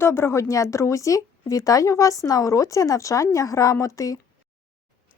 Доброго дня, друзі! Вітаю вас на уроці навчання грамоти.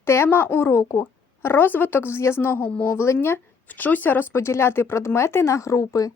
Тема уроку Розвиток зв'язного мовлення. Вчуся розподіляти предмети на групи.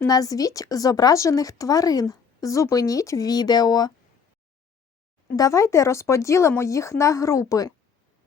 Назвіть зображених тварин. Зупиніть відео. Давайте розподілимо їх на групи.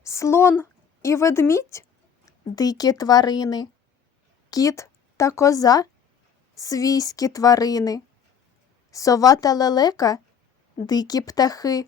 Слон і ведмідь дикі тварини. Кіт та коза свійські тварини. Сова та лелека дикі птахи.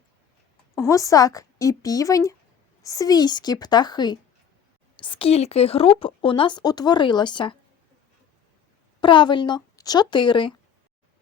Гусак і півень свійські птахи. Скільки груп у нас утворилося? Правильно, чотири.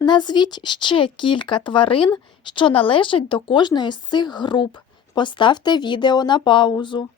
Назвіть ще кілька тварин, що належать до кожної з цих груп. Поставте відео на паузу.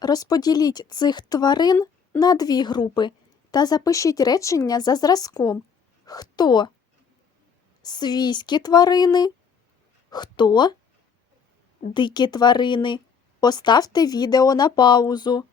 Розподіліть цих тварин на дві групи та запишіть речення за зразком. Хто? Свійські тварини. Хто? Дикі тварини. Поставте відео на паузу.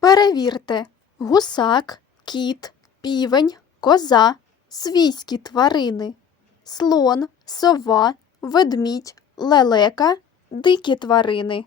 Перевірте. Гусак, кіт, півень, коза, свійські тварини, слон, сова, ведмідь, лелека, дикі тварини.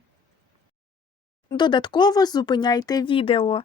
Додатково зупиняйте відео.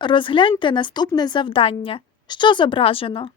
Розгляньте наступне завдання. Що зображено?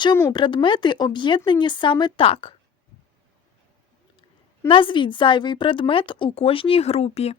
Чому предмети об'єднані саме так? Назвіть зайвий предмет у кожній групі.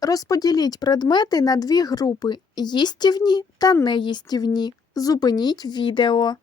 Розподіліть предмети на дві групи їстівні та неїстівні. Зупиніть відео.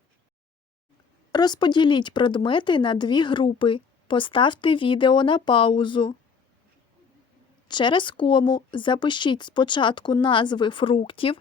Розподіліть предмети на дві групи. Поставте відео на паузу. Через кому запишіть спочатку назви фруктів,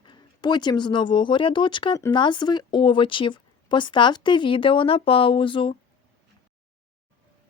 потім з нового рядочка назви овочів. Поставте відео на паузу.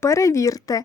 Перевірте.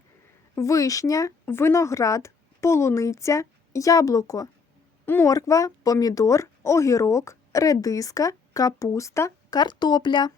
Вишня, виноград, полуниця, яблуко, морква, помідор, огірок, редиска, капуста, картопля.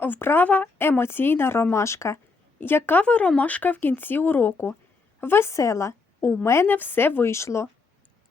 Вправа емоційна ромашка. Яка ви ромашка в кінці уроку? Весела. У мене все вийшло.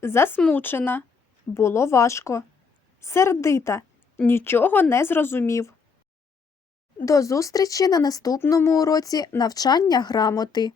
Засмучена. Було важко. Сердита. Нічого не зрозумів. До зустрічі на наступному уроці навчання грамоти.